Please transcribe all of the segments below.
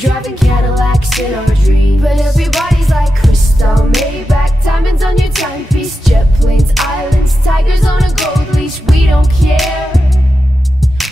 Driving Cadillacs in our dreams, but everybody's like Cristal, Maybach, diamonds on your timepiece, jet planes, islands, tigers on a gold leash. We don't care.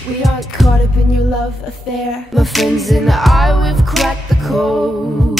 We aren't caught up in your love affair. My friends and I, we've cracked the code.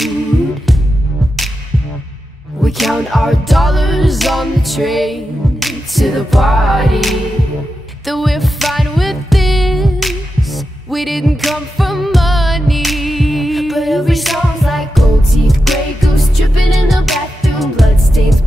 We count our dollars on the train to the party. That we're fine with this. We didn't come for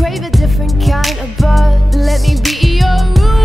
crave a different kind of buzz. Let me be your room.